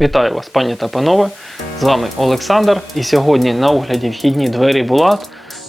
Вітаю вас, пані та панове! З вами Олександр. І сьогодні на огляді вхідні двері Булат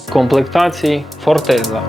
комплектації Фортеза.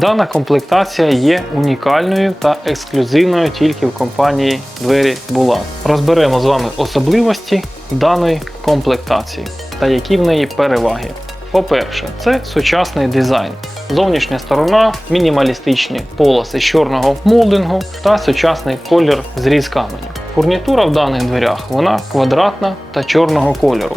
Дана комплектація є унікальною та ексклюзивною тільки в компанії Двері Булат. Розберемо з вами особливості даної комплектації та які в неї переваги. По-перше, це сучасний дизайн. Зовнішня сторона, мінімалістичні полоси чорного молдингу та сучасний колір зріз каменю. Фурнітура в даних дверях вона квадратна та чорного кольору.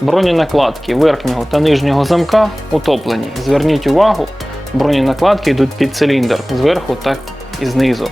Броненакладки верхнього та нижнього замка утоплені. Зверніть увагу, броненакладки йдуть під циліндр зверху та і знизу,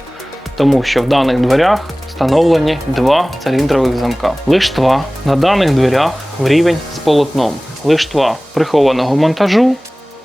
тому що в даних дверях встановлені два циліндрових замка. Лиштва на даних дверях в рівень з полотном. Лиштва прихованого монтажу.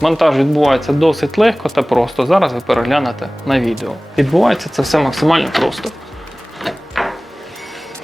Монтаж відбувається досить легко та просто. Зараз ви переглянете на відео. Відбувається це все максимально просто.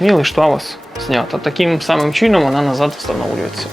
І лиштва у вас знята. Таким самим чином вона назад встановлюється.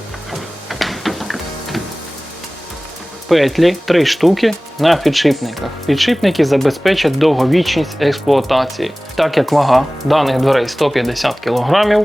Петлі 3 штуки на підшипниках. Підшипники забезпечать довговічність експлуатації. Так як вага даних дверей 150 кг,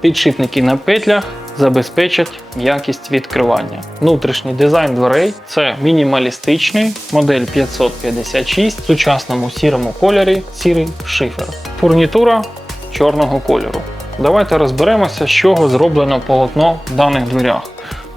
підшипники на петлях забезпечать якість відкривання. Внутрішній дизайн дверей це мінімалістичний модель 556 в сучасному сірому кольорі, сірий шифер. Фурнітура чорного кольору. Давайте розберемося, з чого зроблено полотно в даних дверях.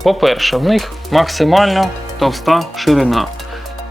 По-перше, в них максимально товста ширина.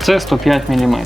Це 105 мм.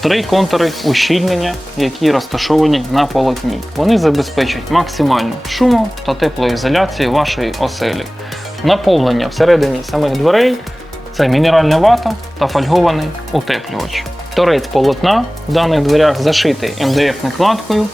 Три контури ущільнення, які розташовані на полотні. Вони забезпечать максимальну шуму та теплоізоляцію вашої оселі. Наповнення всередині самих дверей це мінеральна вата та фольгований утеплювач. Торець полотна в даних дверях зашитий МДФ накладкою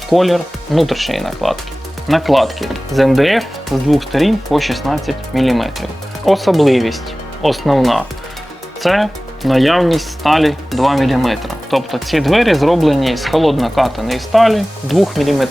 в колір внутрішньої накладки. Накладки з МДФ з двох сторін по 16 мм. Особливість основна це наявність сталі 2 мм. Тобто ці двері зроблені з холоднокатаної сталі 2 мм.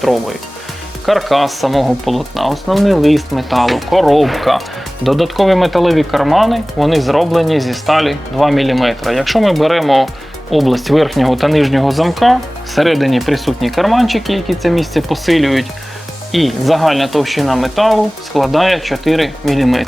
Каркас самого полотна, основний лист металу, коробка, додаткові металеві кармани вони зроблені зі сталі 2 мм. Якщо ми беремо область верхнього та нижнього замка, всередині присутні карманчики, які це місце посилюють, і загальна товщина металу складає 4 мм.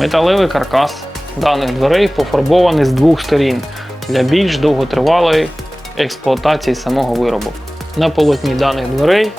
Металевий каркас даних дверей пофарбований з двох сторін для більш довготривалої експлуатації самого виробу. На полотні даних дверей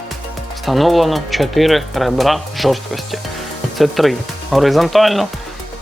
встановлено 4 ребра жорсткості. Це 3 горизонтально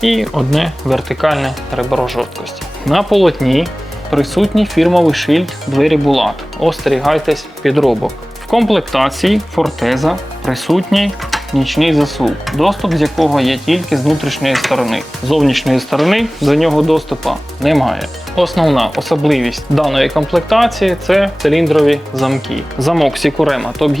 і одне вертикальне ребро жорсткості. На полотні присутній фірмовий шильд двері Булат. Остерігайтесь підробок. В комплектації Фортеза присутній нічний засув, доступ з якого є тільки з внутрішньої сторони. З зовнішньої сторони до нього доступу немає. Основна особливість даної комплектації це циліндрові замки. Замок Сікурема Top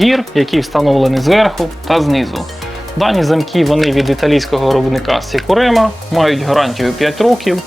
Gear, який встановлений зверху та знизу. Дані замки вони від італійського виробника Сікурема, мають гарантію 5 років.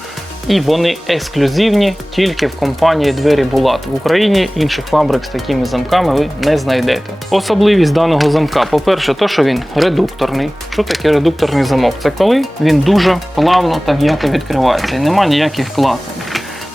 І вони ексклюзивні тільки в компанії Двері Булат. В Україні інших фабрик з такими замками ви не знайдете. Особливість даного замка, по-перше, то, що він редукторний. Що таке редукторний замок? Це коли він дуже плавно та м'яко відкривається і нема ніяких клацань.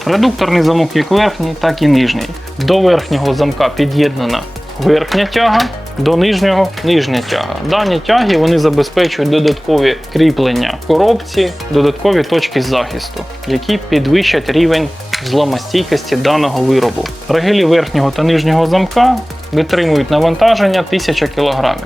Редукторний замок як верхній, так і нижній. До верхнього замка під'єднана верхня тяга, до нижнього нижня тяга. Дані тяги вони забезпечують додаткові кріплення коробці, додаткові точки захисту, які підвищать рівень зломостійкості даного виробу. Регелі верхнього та нижнього замка витримують навантаження 1000 кг.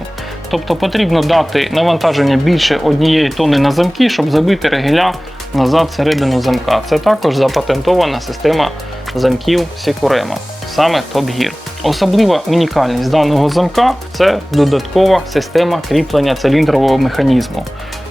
Тобто потрібно дати навантаження більше однієї тони на замки, щоб забити регеля назад всередину замка. Це також запатентована система замків Сікурема, саме Top Gear. Особлива унікальність даного замка це додаткова система кріплення циліндрового механізму.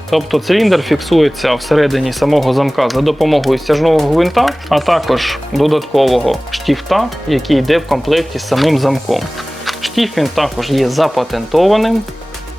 Тобто циліндр фіксується всередині самого замка за допомогою стяжного гвинта, а також додаткового штіфта, який йде в комплекті з самим замком. Штіф він також є запатентованим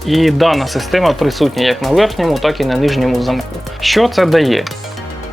І дана система присутня як на верхньому, так і на нижньому замку. Що це дає?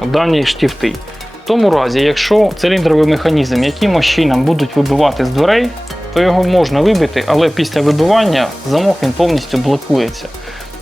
Дані штифти. В тому разі, якщо циліндровий механізм якимось чином будуть вибивати з дверей, то його можна вибити, але після вибивання замок він повністю блокується.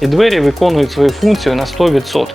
І двері виконують свою функцію на 100%.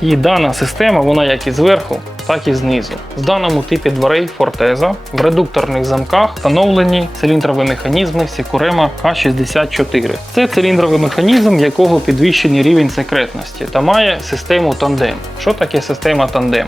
І дана система, вона як і зверху, так і знизу. В даному типі дверей Forteza в редукторних замках встановлені циліндрові механізми Sicurema K64. Це циліндровий механізм, якого підвищений рівень секретності та має систему тандем. Що таке система тандем?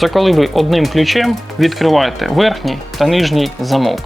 Це коли ви одним ключем відкриваєте верхній та нижній замок.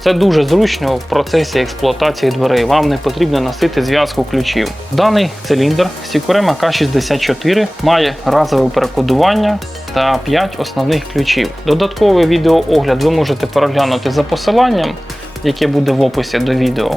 Це дуже зручно в процесі експлуатації дверей. Вам не потрібно носити зв'язку ключів. Даний циліндр Sicurema K64 має разове перекодування та 5 основних ключів. Додатковий відеоогляд ви можете переглянути за посиланням, яке буде в описі до відео.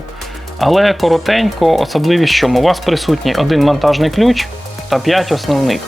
Але коротенько, особливість чому у вас присутній один монтажний ключ та 5 основних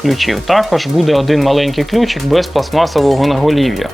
ключів. Також буде один маленький ключик без пластмасового наголів'я.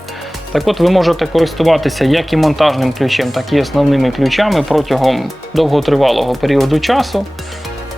Так от ви можете користуватися як і монтажним ключем, так і основними ключами протягом довготривалого періоду часу.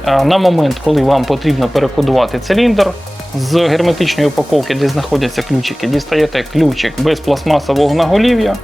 На момент, коли вам потрібно перекодувати циліндр, з герметичної упаковки, де знаходяться ключики, дістаєте ключик без пластмасового наголів'я,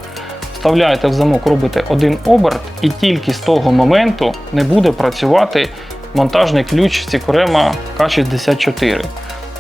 вставляєте в замок, робите один оберт, і тільки з того моменту не буде працювати монтажний ключ Sicurema K64.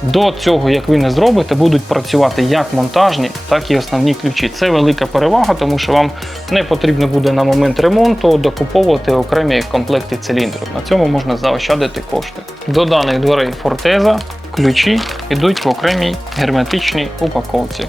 До цього, як ви не зробите, будуть працювати як монтажні, так і основні ключі. Це велика перевага, тому що вам не потрібно буде на момент ремонту докуповувати окремі комплекти циліндрів. На цьому можна заощадити кошти. До даних дверей Forteza ключі йдуть в окремій герметичній упаковці.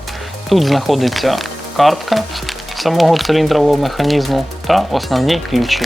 Тут знаходиться картка самого циліндрового механізму та основні ключі.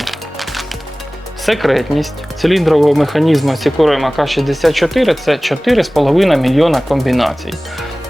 Секретність циліндрового механізму Sicurema K64 це 4,5 мільйона комбінацій.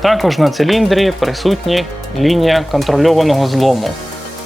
Також на циліндрі присутні лінія контрольованого злому.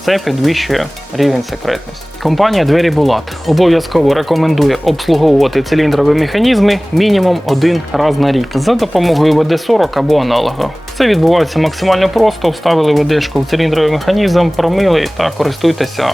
Це підвищує рівень секретності. Компанія Двері Булат обов'язково рекомендує обслуговувати циліндрові механізми мінімум один раз на рік за допомогою ВД-40 або аналога. Це відбувається максимально просто. Вставили ВДшку в циліндровий механізм, промили та користуйтеся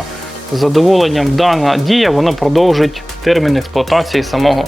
з задоволенням. Дана дія вона продовжить термін експлуатації самого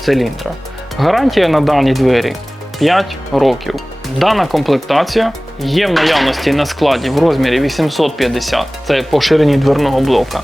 циліндра. Гарантія на дані двері 5 років. Дана комплектація є в наявності на складі в розмірі 850, це по ширині дверного блока,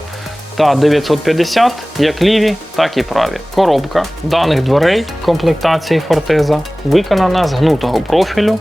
та 950 як ліві, так і праві. Коробка даних дверей комплектації Forteza виконана з гнутого профілю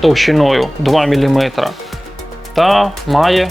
товщиною 2 мм та має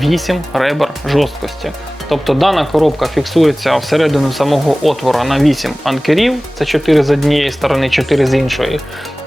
8 ребер жорсткості. Тобто дана коробка фіксується всередину самого отвора на 8 анкерів, це 4 з однієї сторони, 4 з іншої.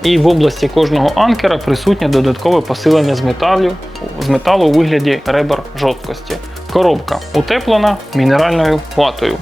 І в області кожного анкера присутнє додаткове посилення з металу, з металу у вигляді ребер жорсткості. Коробка утеплена мінеральною ватою.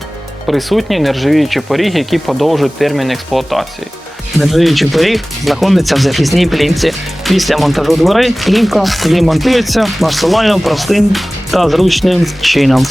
Присутні нержавіючі поріги, які подовжують термін експлуатації. Нержавіючий поріг знаходиться в захисній плівці. Після монтажу дверей плівка демонтується максимально простим та зручним чином.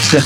Все.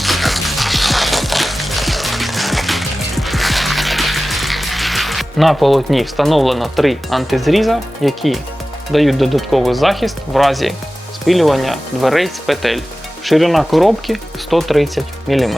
На полотні встановлено три антизріза, які дають додатковий захист в разі спилювання дверей з петель. Ширина коробки 130 мм.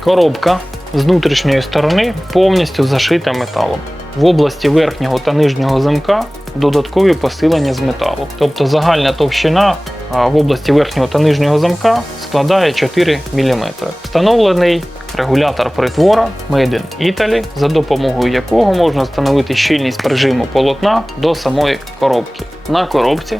Коробка з внутрішньої сторони повністю зашита металом. В області верхнього та нижнього замка додаткові посилення з металу. Тобто загальна товщина в області верхнього та нижнього замка складає 4 мм. Встановлений регулятор притвора Made in Italy, за допомогою якого можна встановити щільність прижиму полотна до самої коробки. На коробці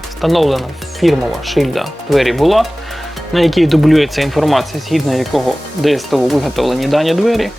встановлена фірмова шильда двері Булат, на якій дублюється інформація, згідно якого ДСТУ виготовлені дані двері,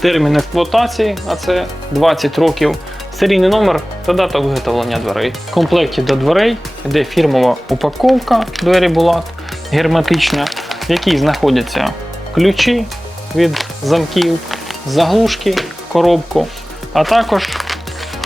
термін експлуатації, а це 20 років, серійний номер та дата виготовлення дверей. В комплекті до дверей йде фірмова упаковка двері Булат герметична, в якій знаходяться ключі від замків, заглушки, коробку, а також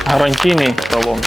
гарантійний талон.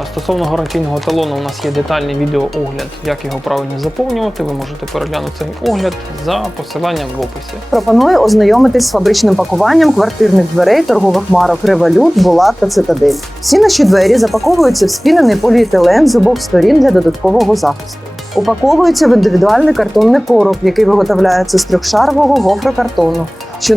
А стосовно гарантійного талону, у нас є детальний відеоогляд, як його правильно заповнювати. Ви можете переглянути цей огляд за посиланням в описі. Пропоную ознайомитись з фабричним пакуванням квартирних дверей торгових марок Револют, Булат та Цитадель. Всі наші двері запаковуються в спінений поліетилен з обох сторін для додаткового захисту. Упаковуються в індивідуальний картонний короб, який виготовляється з трьохшарового гофрокартону, що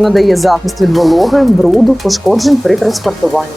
надає захист від вологи, бруду, пошкоджень при транспортуванні.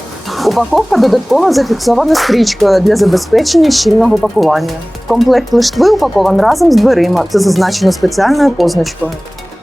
Упаковка додатково зафіксована стрічкою для забезпечення щільного пакування. Комплект лиштви упакован разом з дверима. Це зазначено спеціальною позначкою.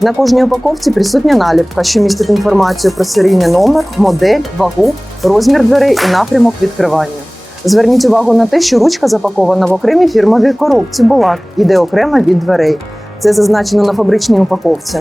На кожній упаковці присутня наліпка, що містить інформацію про серійний номер, модель, вагу, розмір дверей і напрямок відкривання. Зверніть увагу на те, що ручка запакована в окремій фірмовій коробці Булат, іде окремо від дверей. Це зазначено на фабричній упаковці.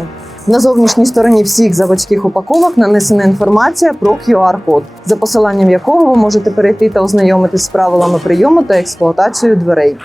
На зовнішній стороні всіх заводських упаковок нанесена інформація про QR-код, за посиланням якого ви можете перейти та ознайомитись з правилами прийому та експлуатацією дверей.